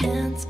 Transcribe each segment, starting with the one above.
hands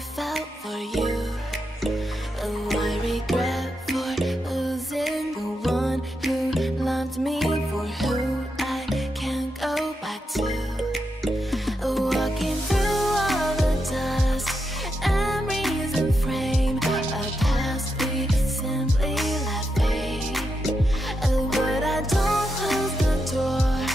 I felt for you. and I regret.